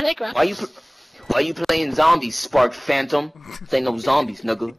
I like rap. Why you pl- why you playing zombies, Spark Phantom? This ain't no zombies, nigga.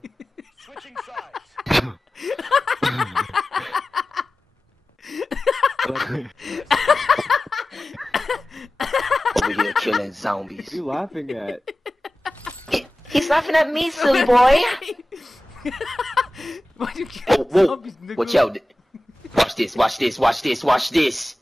Switching sides. Over here killing zombies. What are you laughing at? He's laughing at me, silly boy. Why'd you kill Whoa, whoa. zombies, nigga? Watch out. Watch this, watch this, watch this, watch this.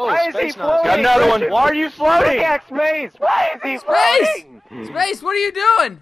Oh, Why is he floating? Got another one. Why are you floating? Pickaxe Maze! Why is he Space! floating? Space, what are you doing?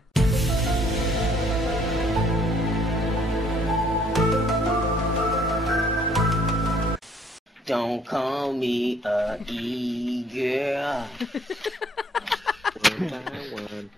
Don't call me a e-girl. One by one.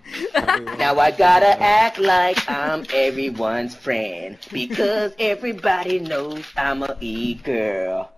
Now I gotta act like I'm everyone's friend because everybody knows I'm a e-girl.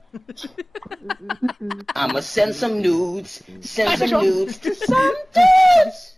I'ma send some nudes, send some nudes to some dudes.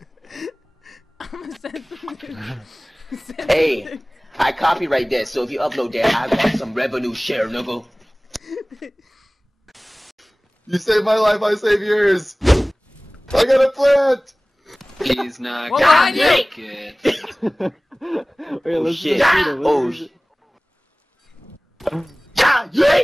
I'm gonna send some Send Hey, I copyright that, so if you upload that, I want some revenue share, nigga. You saved my life, I save yours. I got a plant. He's not What gonna behind make it. Wait, let's oh, shit. just. Oh, Let's sh- just- Ja, yeah.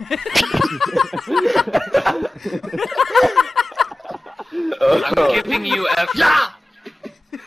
I'm giving you effort.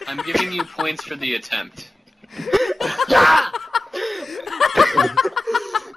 I'm giving you points for the attempt.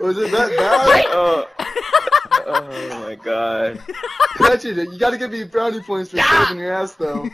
Was it that bad? Oh. oh my god. Wretched, you gotta give me brownie points for saving your ass, though.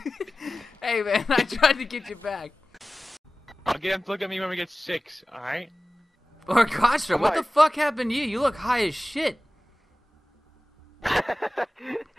Hey man, I tried to get you back. I'll get him to look at me when we get six, alright? OrCodstra, what the fuck happened to you? You look high as shit.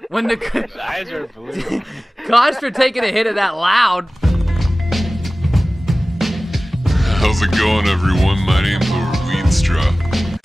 When the His eyes are blue. Kostra taking a hit of that loud. How's it going, everyone? My name's Weedstraw.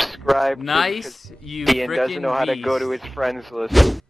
Subscribe. Nice, you Ian doesn't know how to go to his friends list.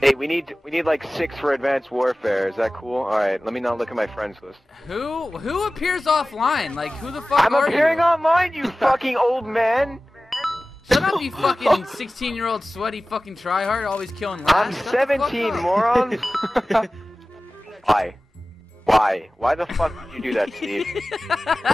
Hey, we need we need like six for Advanced Warfare. Is that cool? All right, let me not look at my friends list. Who who appears offline? Like who the fuck I'm are appearing you? online, you fucking old man. Shut up, you fucking 16 year old sweaty fucking tryhard, always killing I'm last. Shut the fuck 17, up. moron. Why? Why? Why the fuck did you do that, Steve?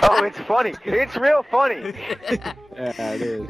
oh, it's funny. It's real funny. Yeah, it is.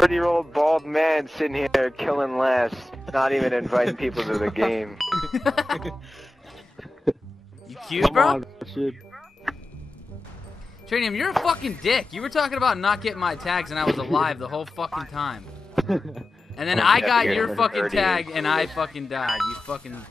30 year old bald man sitting here killing less, not even inviting people to the game. You cute, Come bro? on, shit. Tranium, you're a fucking dick. You were talking about not getting my tags, and I was alive the whole fucking time. And then I got your fucking tag, and I fucking died. You fucking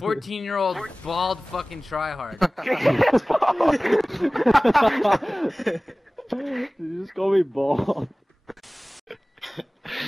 14 year old bald fucking tryhard. you just call me bald.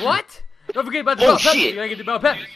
What? Don't forget about the Oh, bell peppers. shit. You gotta get the bell peppers.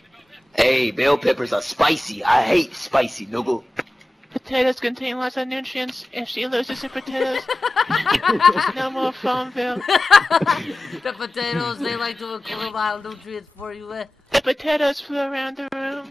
Hey, bell peppers are spicy. I hate spicy, nigga. Potatoes contain lots of nutrients. If she loses her potatoes, no more Farmville. the potatoes, they like to include a lot of nutrients for you. Eh? The potatoes flew around the room.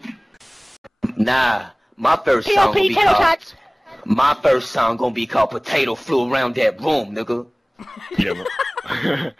Nah, my first song POP gonna be tater called. tots. My first song gonna be called "Potato Flew Around That Room," nigga. yeah,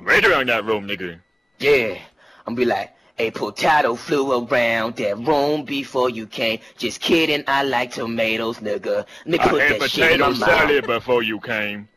right around that room, nigga. Yeah, I'm be like, a potato flew around that room before you came. Just kidding, I like tomatoes, nigga. Nigga, I put had that shit in my potato mouth. salad before you came.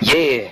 Yeah,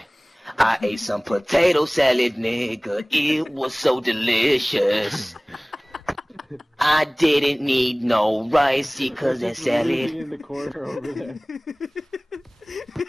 I ate some potato salad, nigga. It was so delicious. I didn't need no rice because that salad. in the corner over there.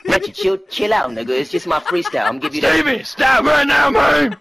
Richard, chill, chill out, nigga. It's just my freestyle. I'm giving you that. Stevie, stop right now, man!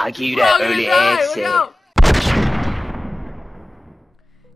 I give you that early you die. Look accent. out.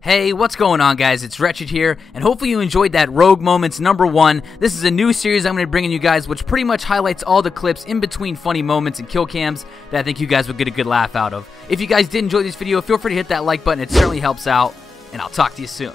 Hey, what's going on, guys? It's Wretched here, and hopefully you enjoyed that Rogue Moments number one. This is a new series I'm going to be bringing you guys, which pretty much highlights all the clips in between funny moments and kill cams that I think you guys would get a good laugh out of. If you guys did enjoy this video, feel free to hit that like button. It certainly helps out, and I'll talk to you soon.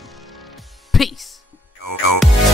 Peace. Go, go.